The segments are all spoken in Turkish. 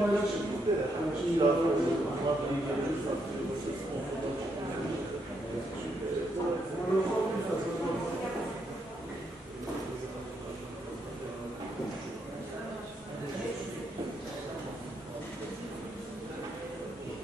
paylaşım bitti. Şimdi yardım edin.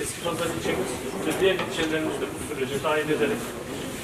Eski Pazar ilçemiz ve diğer ilçelerimizde bu sürece dahil ederek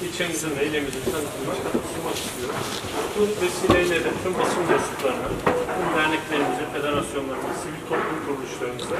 ilçemizin ve ilimizin tanıtımına katkı sunmak istiyoruz. Bu vesileyle de tüm basın mensuplarına, tüm derneklerimize, federasyonlarımıza, sivil toplum kuruluşlarımıza,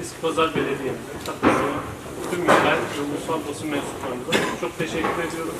Eski Pazar Belediye'mize katkısına tüm yerel ve ulusal basın mensuplarımıza çok teşekkür ediyorum.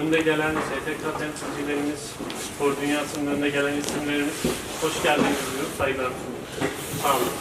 Önde gelen STK temsilcilerimiz, spor dünyasının önde gelen isimlerimiz, hoş geldiniz diyorum, saygılar sunuyorum. Sağ olun.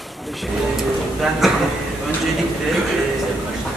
Ben e, öncelikle e,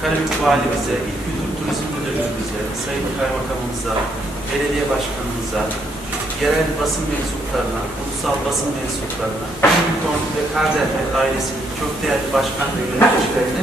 Karabük Valimize, İl Kültür Turizm Müdürlüğümüze, Sayın Kaymakamımıza, Belediye Başkanımıza, yerel basın mensuplarına, ulusal basın mensuplarına, Ünlükon ve Kardemir ailesinin çok değerli başkan ve yöneticilerine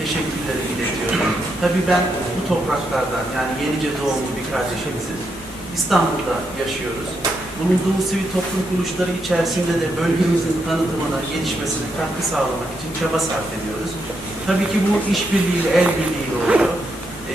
teşekkürleri iletiyorum. Tabii ben bu topraklardan yani yenice doğumlu bir kardeşimizin İstanbul'da yaşıyoruz. Bulunduğumuz sivil toplum kuruluşları içerisinde de bölgemizin tanıtımına, gelişmesine katkı sağlamak için çaba sarf ediyoruz. Tabii ki bu işbirliğiyle, el birliğiyle oluyor. Ee,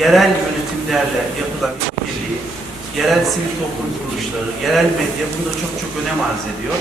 yerel yönetimlerle yapılan işbirliği, yerel sivil toplum kuruluşları, yerel medya bunda çok çok önem arz ediyor.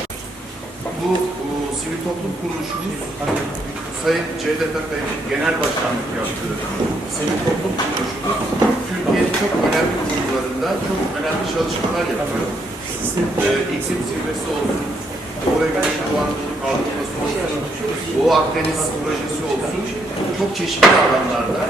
Bu, bu sivil toplum kuruluşumuz Sayın Cevdet Akay'ın genel başkanlık yaptığı sivil toplum kuruluşumuz Türkiye'nin çok önemli kurumlarında çok önemli çalışmalar yapıyor. Ee, iklim zirvesi olsun, Doğu Ege'nin Doğu Anadolu kalkınması olsun, Doğu Akdeniz projesi olsun, çok çeşitli alanlarda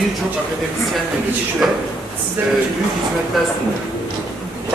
birçok akademisyenle birlikte e, büyük hizmetler sunuyor.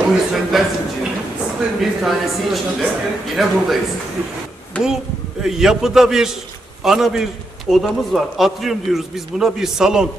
Bu hizmetler zincirinin bir tanesi içinde yine buradayız. Bu e, yapıda bir ana bir odamız var. Atrium diyoruz biz buna bir salon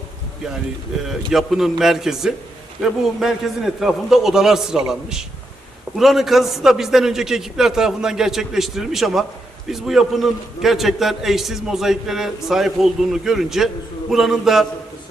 yani e, yapının merkezi ve bu merkezin etrafında odalar sıralanmış. Buranın kazısı da bizden önceki ekipler tarafından gerçekleştirilmiş ama biz bu yapının gerçekten eşsiz mozaiklere sahip olduğunu görünce buranın da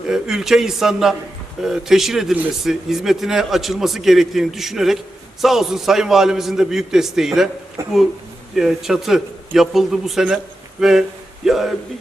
e, ülke insanına e, teşhir edilmesi, hizmetine açılması gerektiğini düşünerek sağ olsun Sayın Valimizin de büyük desteğiyle bu e, çatı yapıldı bu sene ve ya, bir,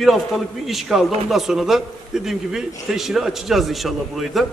bir haftalık bir iş kaldı. Ondan sonra da dediğim gibi teşhiri açacağız inşallah burayı da.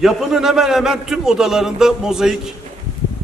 Yapının hemen hemen tüm odalarında mozaik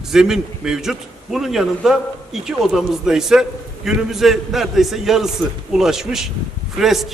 zemin mevcut. Bunun yanında iki odamızda ise günümüze neredeyse yarısı ulaşmış fresk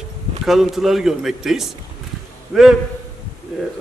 kalıntıları görmekteyiz. Ve e,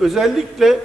özellikle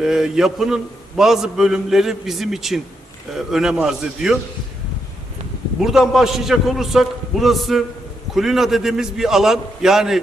e, yapının bazı bölümleri bizim için e, önem arz ediyor. Buradan başlayacak olursak burası kulina dediğimiz bir alan yani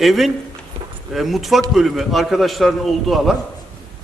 evin e, mutfak bölümü arkadaşların olduğu alan.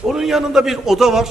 Onun yanında bir oda var.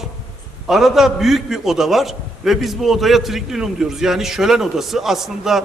Arada büyük bir oda var ve biz bu odaya triklinum diyoruz. Yani şölen odası aslında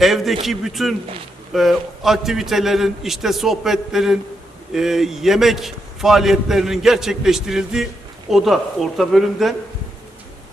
evdeki bütün e, aktivitelerin, işte sohbetlerin, e, yemek faaliyetlerinin gerçekleştirildiği oda orta bölümde.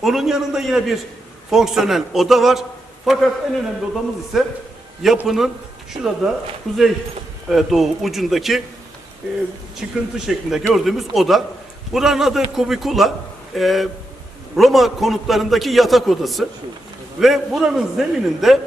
Onun yanında yine bir fonksiyonel oda var. Fakat en önemli odamız ise yapının şurada kuzey e, doğu ucundaki e, çıkıntı şeklinde gördüğümüz oda. Buranın adı kubikula. E, Roma konutlarındaki yatak odası. Ve buranın zemininde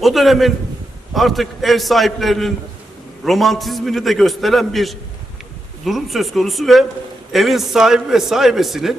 o dönemin artık ev sahiplerinin romantizmini de gösteren bir durum söz konusu ve evin sahibi ve sahibesinin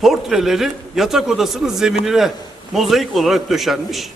portreleri yatak odasının zeminine mozaik olarak döşenmiş.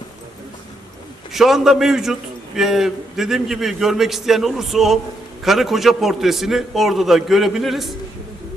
Şu anda mevcut. e, dediğim gibi görmek isteyen olursa o karı koca portresini orada da görebiliriz.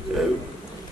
E,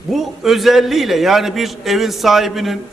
bu özelliğiyle yani bir evin sahibinin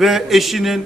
ve eşinin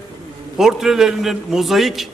portrelerinin mozaik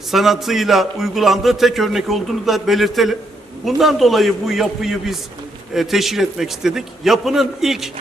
sanatıyla uygulandığı tek örnek olduğunu da belirtelim. Bundan dolayı bu yapıyı biz e, teşhir etmek istedik. Yapının ilk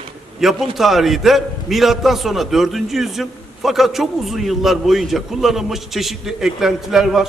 yapım tarihi de milattan sonra 4. yüzyıl fakat çok uzun yıllar boyunca kullanılmış çeşitli eklentiler var.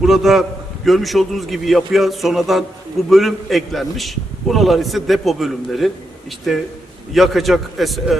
Burada görmüş olduğunuz gibi yapıya sonradan bu bölüm eklenmiş. Buralar ise depo bölümleri. İşte yakacak es- e,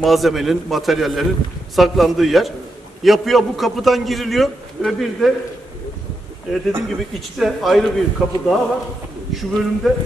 malzemenin, materyallerin saklandığı yer. Yapıya bu kapıdan giriliyor ve bir de e, dediğim gibi içte ayrı bir kapı daha var. Şu bölümde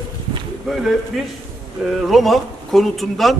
böyle bir e, Roma konutundan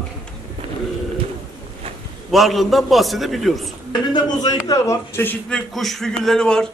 varlığından bahsedebiliyoruz. Elinde mozaikler var. Çeşitli kuş figürleri var.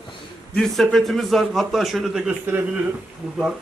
Bir sepetimiz var. Hatta şöyle de gösterebilirim buradan.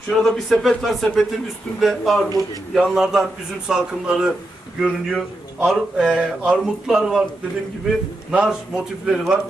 Şurada bir sepet var. Sepetin üstünde armut, yanlardan üzüm salkımları görünüyor. Ar- e, armutlar var dediğim gibi. Nar motifleri var.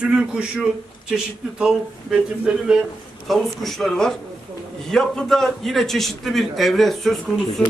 Sülün kuşu, çeşitli tavuk betimleri ve tavus kuşları var. Yapıda yine çeşitli bir evre söz konusu.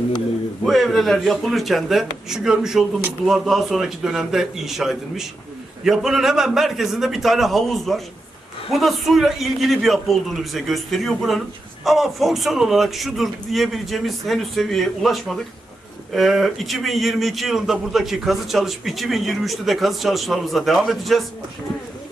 Bu evreler yapılırken de şu görmüş olduğumuz duvar daha sonraki dönemde inşa edilmiş. Yapının hemen merkezinde bir tane havuz var. Bu da suyla ilgili bir yapı olduğunu bize gösteriyor buranın. Ama fonksiyon olarak şudur diyebileceğimiz henüz seviyeye ulaşmadık. Ee, 2022 yılında buradaki kazı çalışıp 2023'te de kazı çalışmalarımıza devam edeceğiz.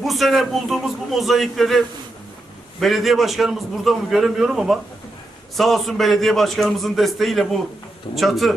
Bu sene bulduğumuz bu mozaikleri belediye başkanımız burada mı göremiyorum ama sağ olsun belediye başkanımızın desteğiyle bu çatı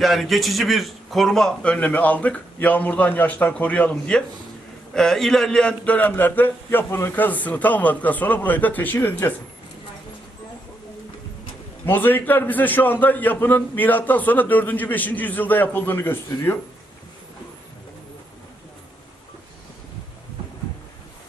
yani geçici bir koruma önlemi aldık. Yağmurdan, yaştan koruyalım diye. Ee, ilerleyen dönemlerde yapının kazısını tamamladıktan sonra burayı da teşhir edeceğiz. Mozaikler bize şu anda yapının milattan sonra 4. 5. yüzyılda yapıldığını gösteriyor.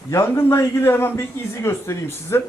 Yangınla ilgili hemen bir izi göstereyim size.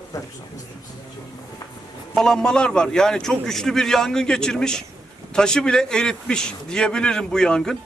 Falanmalar var. Yani çok güçlü bir yangın geçirmiş. Taşı bile eritmiş diyebilirim bu yangın.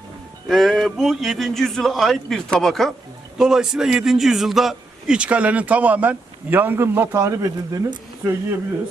Ee, bu 7. yüzyıla ait bir tabaka. Dolayısıyla 7. yüzyılda iç kalenin tamamen yangınla tahrip edildiğini söyleyebiliriz.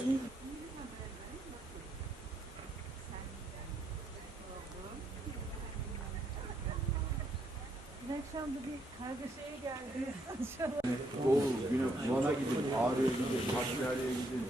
Doğu, Güney, Van'a gidin, Ağrı'ya gidin, Hakkari'ye gidin.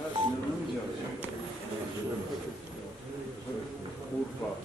İnanamayacağız. Urfa.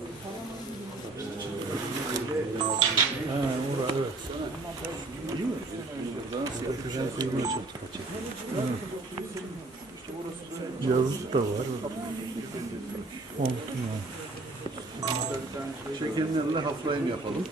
Yazık da var. Şekerin yanında hafrayım yapalım.